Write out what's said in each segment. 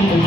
Thank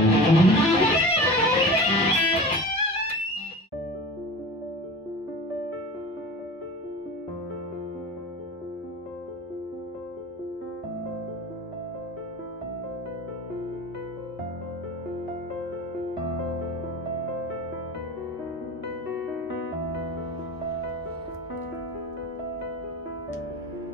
you.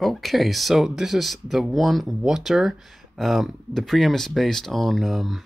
Okay, so this is the one water. Um, the preamp is based on um,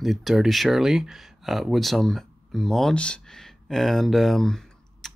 the Dirty Shirley uh, with some mods, and um,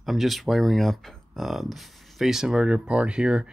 I'm just wiring up uh, the phase inverter part here,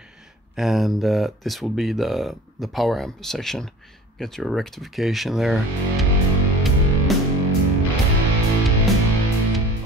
and uh, this will be the the power amp section. Get your rectification there.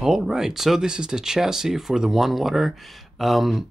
All right, so this is the chassis for the one water. Um,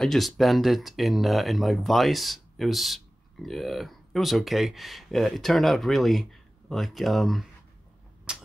I just bent it in uh, in my vise. It was uh, it was okay. Uh, it turned out really like um,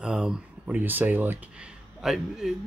um, what do you say like I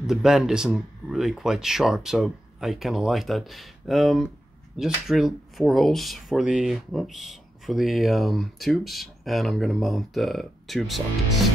the bend isn't really quite sharp, so I kind of like that. Um, just drill four holes for the whoops for the um, tubes, and I'm gonna mount the tube sockets.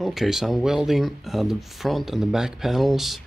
Okay, so I'm welding uh, the front and the back panels.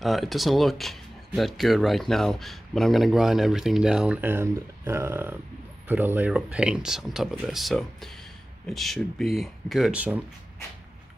Uh, it doesn't look that good right now, but I'm gonna grind everything down and uh, put a layer of paint on top of this, so it should be good. So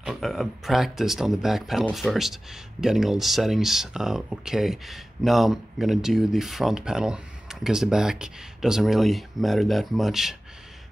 I'm, I've practiced on the back panel first, getting all the settings uh, okay. Now I'm gonna do the front panel because the back doesn't really matter that much,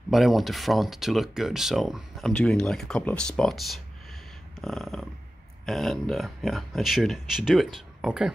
but I want the front to look good, so I'm doing like a couple of spots. Um, and uh, yeah, that should should do it. Okay.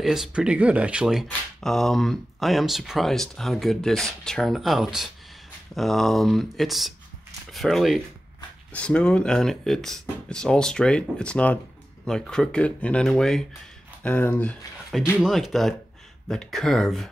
That is pretty good actually. Um, I am surprised how good this turned out. Um, it's fairly smooth and it's it's all straight. It's not like crooked in any way, and I do like that that curve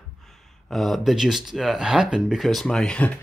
uh, that just uh, happened because my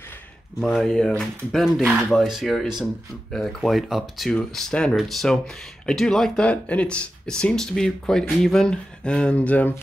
my um, bending device here isn't uh, quite up to standard. So I do like that, and it's it seems to be quite even, and um,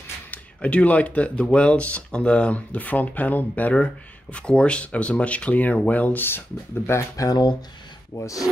I do like the the welds on the the front panel better. Of course, it was a much cleaner welds. The back panel was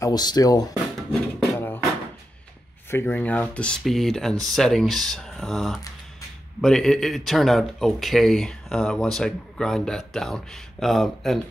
I was still kind of figuring out the speed and settings. Uh, but it, it, it, turned out okay uh, once I grind that down. Um, and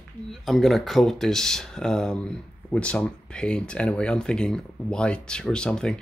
I'm gonna coat this um, with some paint anyway. I'm thinking white or something.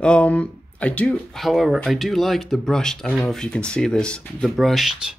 Um, I do, however, I do like the brushed, I don't know if you can see this, the brushed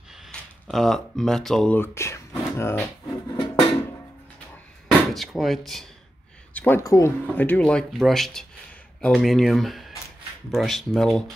uh, metal look. Uh, it's quite, it's quite cool. I do like brushed aluminium, brushed metal.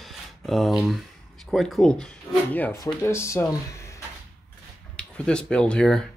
Um, quite cool. Yeah, for this um, for this build here,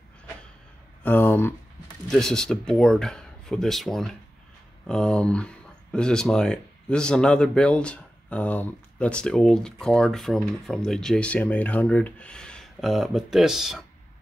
um, this is the board for this one. Um, this is my this is another build. Um, that's the old card from from the JCM 800. Uh, but this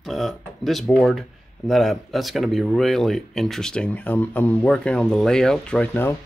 uh, this board and that app, that's going to be really interesting. I'm I'm working on the layout right now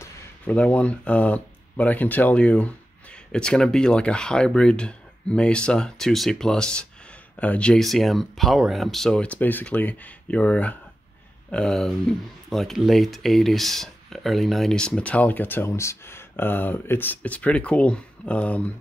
for that one, uh, but I can tell you it's going to be like a hybrid Mesa 2C Plus uh, JCM power amp. So it's basically your um, like late 80s, early 90s Metallica tones. Uh, it's it's pretty cool um,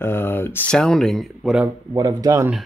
uh, sounding. What I've what I've done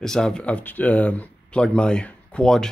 is I've I've uh, plugged my quad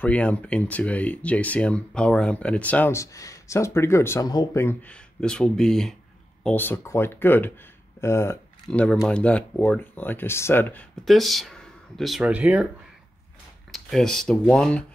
preamp into a JCM power amp, and it sounds sounds pretty good. So I'm hoping this will be also quite good. Uh, never mind that board, like I said. But this, this right here, is the one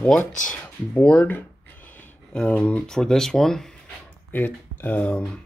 watt board um, for this one. It um,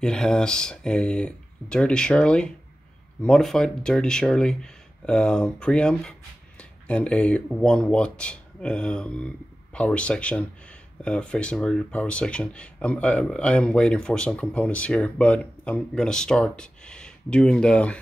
it has a Dirty Shirley, modified Dirty Shirley uh, preamp, and a one watt um, power section uh, phase power section. I'm, I, I, am waiting for some components here, but I'm gonna start doing the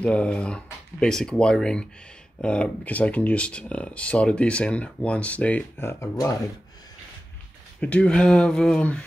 the basic wiring uh, because I can just uh, solder these in once they uh, arrive. I do have um,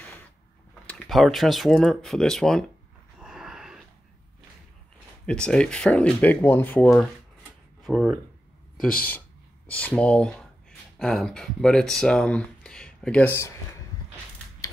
power transformer for this one. It's a fairly big one for for this small amp, but it's um, I guess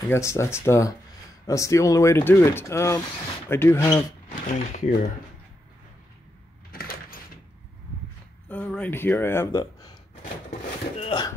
I guess that's the that's the only way to do it. Um, I do have right here. Uh, right here I have the uh,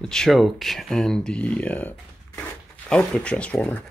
the choke and the uh, output transformer.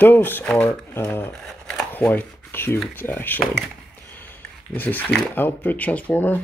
Those are uh, quite cute actually. This is the output transformer.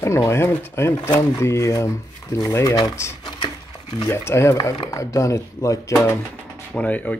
I don't know. I haven't I haven't done the um, the layout yet. I have I've, I've done it like um, when I uh,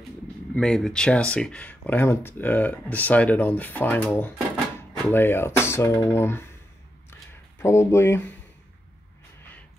made the chassis, but I haven't uh, decided on the final layout. So um, probably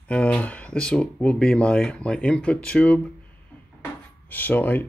uh, this will, will be my my input tube. So I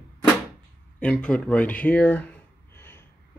input right here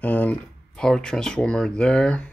and power transformer there.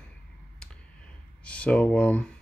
So um,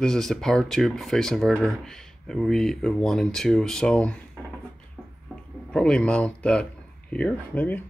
this is the power tube phase inverter we one and two. So probably mount that here, maybe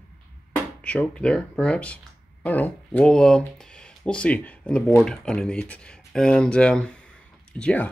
choke there, perhaps. I don't know. We'll uh, we'll see. And the board underneath. And um, yeah,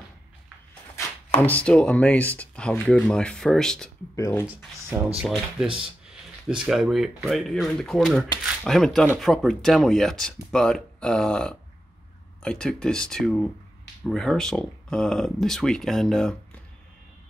I'm still amazed how good my first build sounds like. This this guy right here in the corner. I haven't done a proper demo yet, but uh, I took this to rehearsal uh, this week, and uh,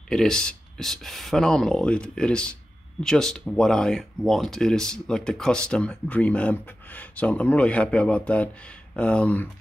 it is, phenomenal. It, it is just what I want. It is like the custom dream amp, so I'm, I'm really happy about that. Um,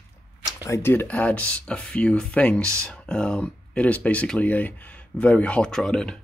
I did add a few things. Um, it is basically a very hot rodded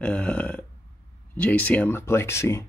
uh, JCM Plexi.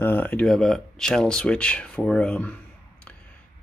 Uh, I do have a channel switch for um,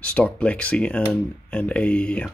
stock Plexi and and a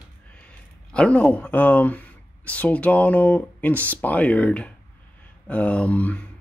I don't know, um, Soldano inspired um,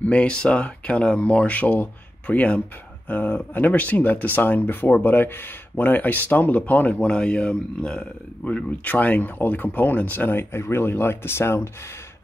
Mesa kind of Marshall preamp. Uh, I never seen that design before, but I when I, I stumbled upon it when I um, uh, trying all the components, and I, I really like the sound.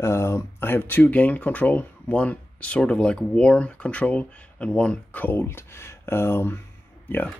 Um, I have two gain control, one sort of like warm control and one cold. Um, yeah,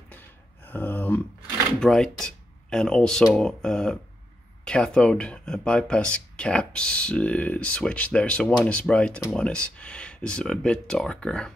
um, bright and also uh, cathode uh, bypass caps uh, switch there. So one is bright and one is is a bit darker.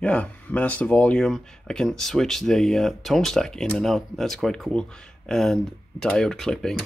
Yeah, master volume. I can switch the uh, tone stack in and out. That's quite cool. And diode clipping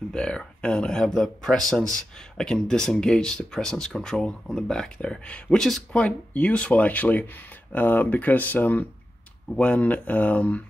there. And I have the presence. I can disengage the presence control on the back there, which is quite useful actually, uh, because um, when um,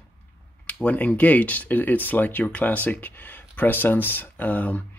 when engaged, it, it's like your classic presence. Um,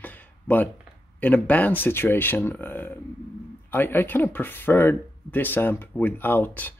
but in a band situation, uh, I, I kind of preferred this amp without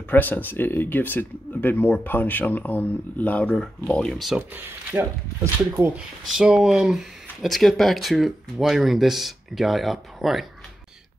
the presence. It, it, gives it a bit more punch on, on louder volume. So yeah, that's pretty cool. So um, let's get back to wiring this guy up. All right.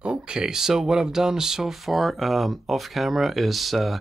Okay, so what I've done so far um, off camera is uh,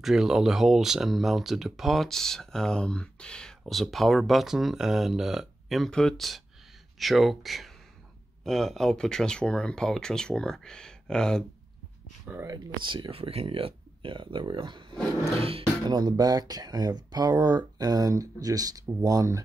drilled all the holes and mounted the pots. Um, also power button and uh, input, choke, uh, output transformer and power transformer. Uh, all right, let's see if we can get, yeah, there we go. And on the back, I have power and just one,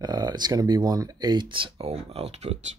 uh, it's going to be one 8 ohm output.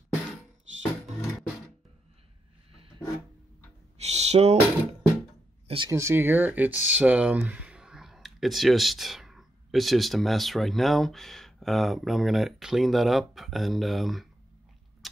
So, so as you can see here, it's um, it's just it's just a mess right now. Uh, I'm gonna clean that up and um,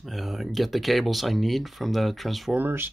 uh, get the cables I need from the transformers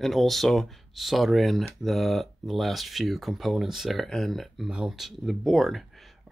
and also solder in the, the last few components there and mount the board.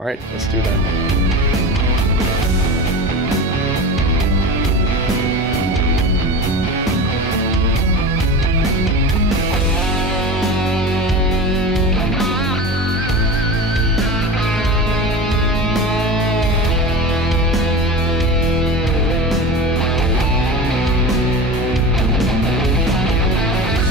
All right, let's do that.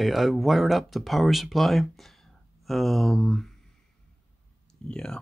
Okay, I wired up the power supply. Um, yeah,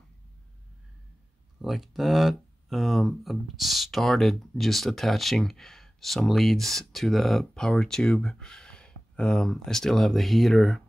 like that. Um, I started just attaching some leads to the power tube. Um, I still have the heater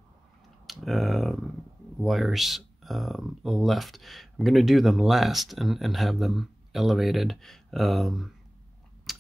um, wires um, left. I'm going to do them last and, and have them elevated um,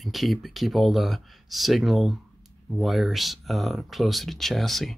and keep keep all the signal wires uh, close to the chassis.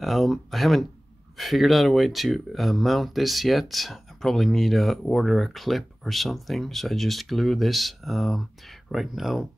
Um, I haven't figured out a way to uh, mount this yet. I probably need to order a clip or something. So I just glue this um, right now.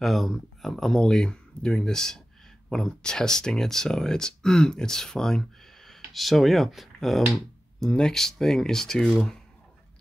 Um, I'm, I'm, only doing this when I'm testing it, so it's it's fine. So yeah, um, next thing is to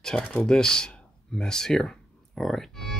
tackle this mess here. All right.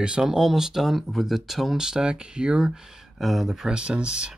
Okay, so I'm almost done with the tone stack here. uh, the presence.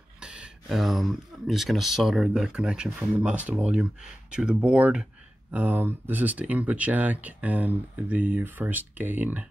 Um, I'm just gonna solder the connection from the master volume to the board. Um, this is the input jack and the first gain.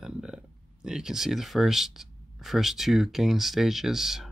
And uh, you can see the first first two gain stages.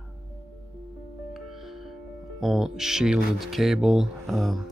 All shielded cable um,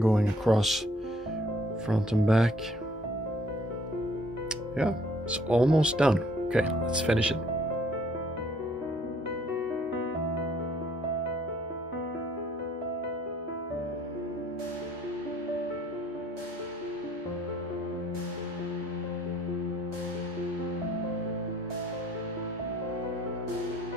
going across front and back. Yeah, it's almost done. Okay, let's finish it.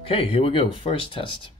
Okay, here we go. First test.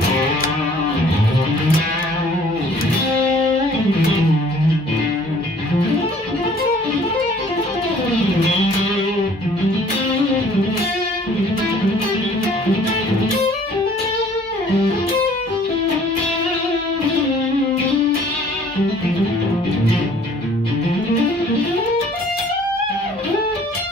Quite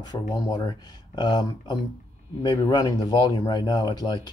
for one water. Um, I'm maybe running the volume right now at like,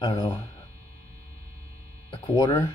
I don't know, a quarter,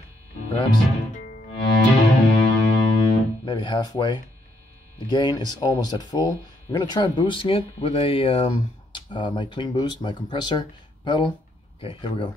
perhaps. Maybe halfway. The gain is almost at full. I'm gonna try boosting it with a um, uh, my clean boost, my compressor pedal. Okay, here we go.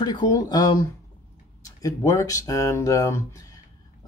Pretty cool. Um, it works and um,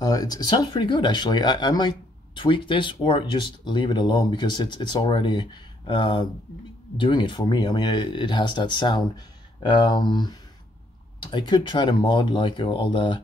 uh, it, it, sounds pretty good actually. I, I, might tweak this or just leave it alone because it's it's already uh, doing it for me. I mean, it, it has that sound. Um, I could try to mod like all the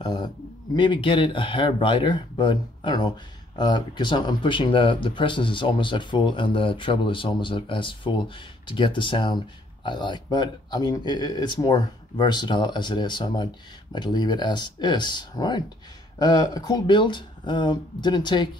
uh, maybe get it a hair brighter, but I don't know uh, because I'm, I'm, pushing the the presence is almost at full and the treble is almost at, as full to get the sound I like. But I mean, it, it's more versatile as it is, so I might might leave it as is. Right, uh, a cool build. Uh, didn't take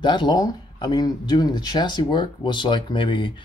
that long. I mean, doing the chassis work was like maybe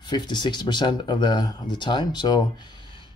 50 60 percent of the of the time. So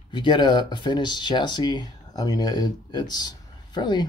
if you get a, a finished chassis, I mean, it, it's fairly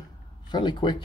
fairly quick.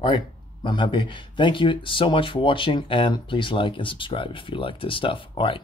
All right. I'm happy. Thank you so much for watching and please like and subscribe if you like this stuff. All right.